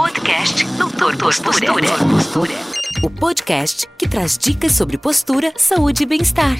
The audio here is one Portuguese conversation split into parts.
Podcast Doutor Postura. Postura. O podcast que traz dicas sobre postura, saúde e bem-estar.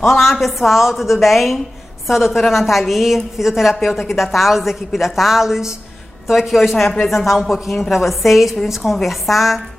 Olá pessoal, tudo bem? Sou a doutora Nathalie, fisioterapeuta aqui da Talos, equipe da Talos. Estou aqui hoje para me apresentar um pouquinho para vocês, para a gente conversar.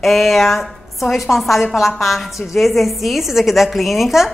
É, sou responsável pela parte de exercícios aqui da clínica,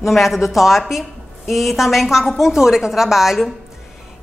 no método TOP, e também com a acupuntura que eu trabalho.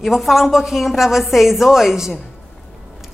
E vou falar um pouquinho para vocês hoje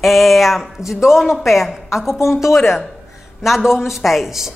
é, de dor no pé, acupuntura na dor nos pés.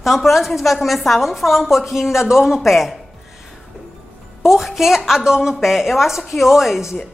Então, por onde que a gente vai começar? Vamos falar um pouquinho da dor no pé. Por que a dor no pé? Eu acho que hoje,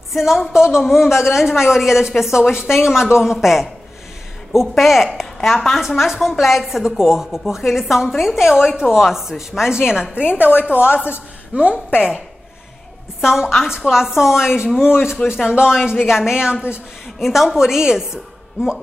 se não todo mundo, a grande maioria das pessoas tem uma dor no pé. O pé é a parte mais complexa do corpo, porque eles são 38 ossos. Imagina, 38 ossos num pé. São articulações, músculos, tendões, ligamentos. Então, por isso,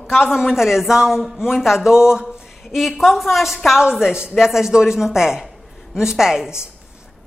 causa muita lesão, muita dor. E quais são as causas dessas dores no pé, nos pés?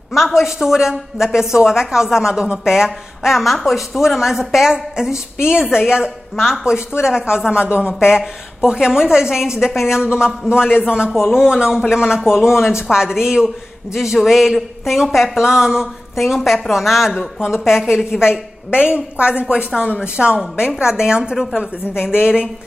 Má postura da pessoa vai causar uma dor no pé. É a má postura, mas o pé a gente pisa e a má postura vai causar uma dor no pé, porque muita gente, dependendo de uma, de uma lesão na coluna, um problema na coluna, de quadril, de joelho, tem um pé plano, tem um pé pronado, quando o pé é aquele que vai bem quase encostando no chão, bem para dentro, para vocês entenderem.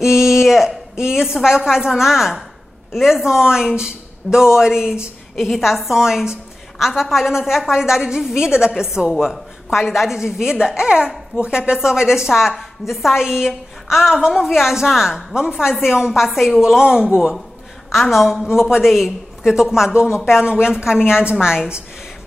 E, e isso vai ocasionar lesões, dores, irritações atrapalhando até a qualidade de vida da pessoa. Qualidade de vida é, porque a pessoa vai deixar de sair. Ah, vamos viajar? Vamos fazer um passeio longo? Ah, não, não vou poder ir, porque eu tô com uma dor no pé, não aguento caminhar demais.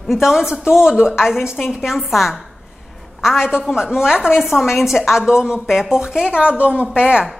Então, isso tudo a gente tem que pensar. Ah, eu tô com uma... Não é também somente a dor no pé. Por que aquela dor no pé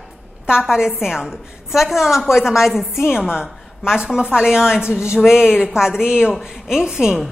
tá aparecendo? Será que não é uma coisa mais em cima? Mas como eu falei antes, de joelho, quadril, enfim.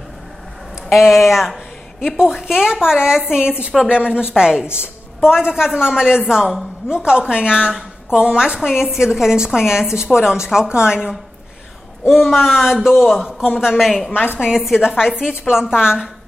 É, e por que aparecem esses problemas nos pés? Pode ocasionar uma lesão no calcanhar, como o mais conhecido que a gente conhece, o esporão de calcânio. Uma dor, como também mais conhecida, fascite plantar.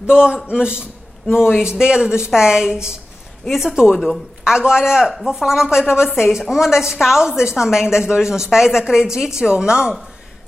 Dor nos, nos dedos dos pés. Isso tudo. Agora, vou falar uma coisa para vocês. Uma das causas também das dores nos pés, acredite ou não,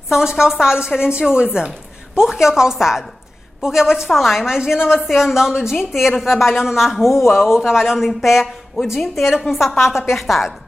são os calçados que a gente usa. Por que o calçado? Porque eu vou te falar, imagina você andando o dia inteiro, trabalhando na rua ou trabalhando em pé, o dia inteiro com o sapato apertado.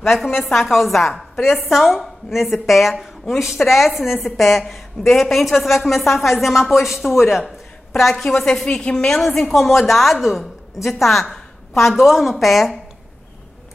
Vai começar a causar pressão nesse pé, um estresse nesse pé. De repente você vai começar a fazer uma postura para que você fique menos incomodado de estar tá com a dor no pé.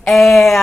É,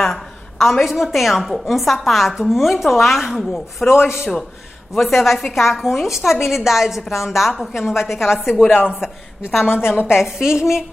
ao mesmo tempo, um sapato muito largo, frouxo, você vai ficar com instabilidade para andar, porque não vai ter aquela segurança de estar tá mantendo o pé firme.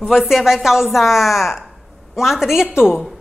Você vai causar um atrito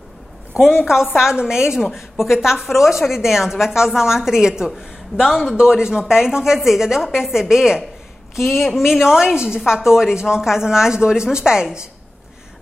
com o calçado mesmo, porque está frouxo ali dentro, vai causar um atrito, dando dores no pé. Então, quer dizer, já deu para perceber que milhões de fatores vão ocasionar as dores nos pés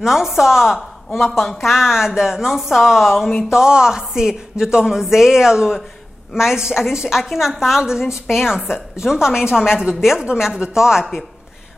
não só uma pancada, não só uma entorse de tornozelo, mas a gente, aqui na Talos a gente pensa, juntamente ao método, dentro do método TOP,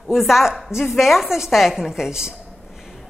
usar diversas técnicas.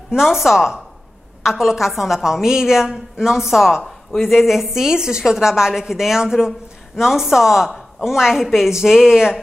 Não só a colocação da palmilha, não só os exercícios que eu trabalho aqui dentro, não só um RPG,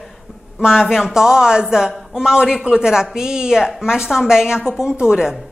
uma ventosa, uma auriculoterapia, mas também a acupuntura.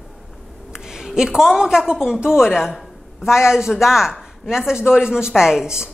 E como que a acupuntura vai ajudar nessas dores nos pés?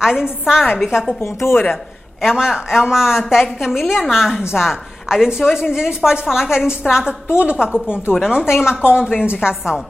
A gente sabe que a acupuntura é uma, é uma técnica milenar já. A gente hoje em dia a gente pode falar que a gente trata tudo com acupuntura, não tem uma contraindicação.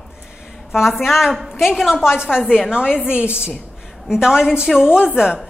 Falar assim, ah, quem que não pode fazer? Não existe. Então a gente usa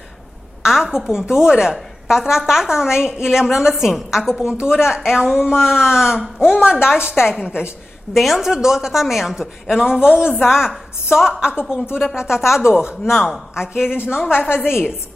a acupuntura para tratar também, e lembrando assim, a acupuntura é uma, uma das técnicas dentro do tratamento. Eu não vou usar só acupuntura para tratar a dor. Não, aqui a gente não vai fazer isso.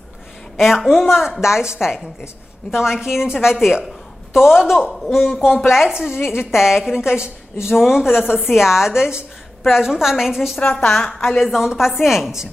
É uma das técnicas. Então aqui a gente vai ter todo um complexo de, de técnicas juntas, associadas, para juntamente a gente tratar a lesão do paciente.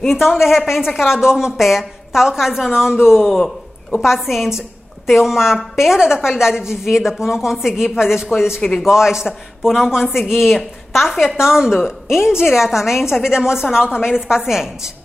Então, de repente, aquela dor no pé está ocasionando o paciente ter uma perda da qualidade de vida por não conseguir fazer as coisas que ele gosta, por não conseguir, está afetando indiretamente a vida emocional também desse paciente.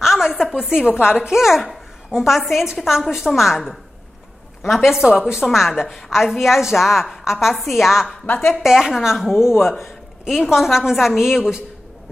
Ah, mas isso é possível? Claro que é. Um paciente que está acostumado, uma pessoa acostumada a viajar, a passear, bater perna na rua, encontrar com os amigos,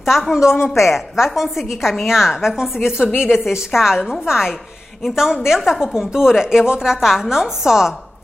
tá com dor no pé, vai conseguir caminhar? Vai conseguir subir dessa escada? Não vai. Então, dentro da acupuntura, eu vou tratar não só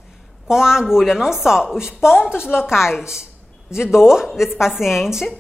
com a agulha, não só os pontos locais de dor desse paciente,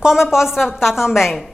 como eu posso tratar também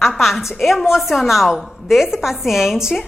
a parte emocional desse paciente,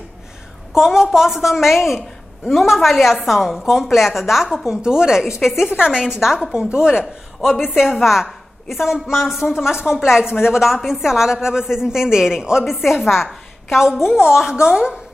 como eu posso também, numa avaliação completa da acupuntura, especificamente da acupuntura, observar. Isso é um, assunto mais complexo, mas eu vou dar uma pincelada para vocês entenderem. Observar que algum órgão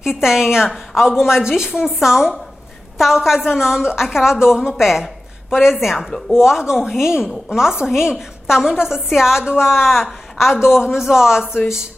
que tenha alguma disfunção está ocasionando aquela dor no pé. Por exemplo, o órgão rim, o nosso rim, está muito associado a, a dor nos ossos.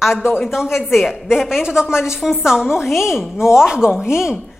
A dor, então, quer dizer, de repente eu estou com uma disfunção no rim, no órgão rim,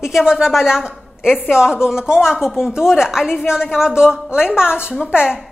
e que eu vou trabalhar esse órgão com a acupuntura, aliviando aquela dor lá embaixo, no pé.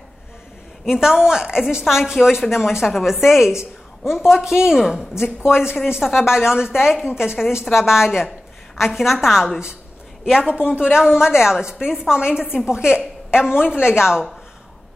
Então, a gente está aqui hoje para demonstrar para vocês um pouquinho de coisas que a gente está trabalhando, de técnicas que a gente trabalha aqui na Talos. E a acupuntura é uma delas, principalmente assim, porque é muito legal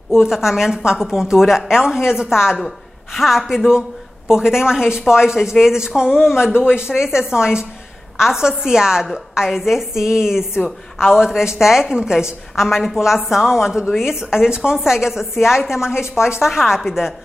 o tratamento com acupuntura, é um resultado rápido, porque tem uma resposta, às vezes, com uma, duas, três sessões associado a exercício, a outras técnicas, a manipulação, a tudo isso, a gente consegue associar e ter uma resposta rápida.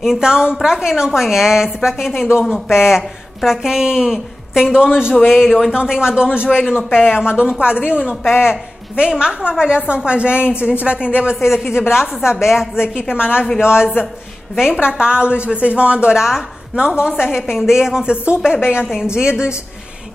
Então, para quem não conhece, para quem tem dor no pé, para quem tem dor no joelho, ou então tem uma dor no joelho no pé, uma dor no quadril e no pé, vem, marca uma avaliação com a gente. A gente vai atender vocês aqui de braços abertos, a equipe é maravilhosa. Vem para Talos, vocês vão adorar, não vão se arrepender, vão ser super bem atendidos.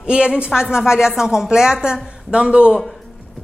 E a gente faz uma avaliação completa, dando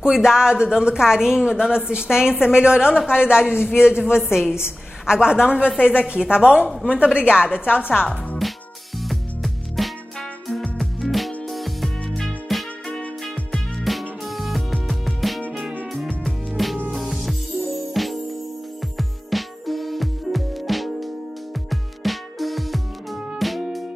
cuidado, dando carinho, dando assistência, melhorando a qualidade de vida de vocês. Aguardamos vocês aqui, tá bom? Muito obrigada. Tchau, tchau.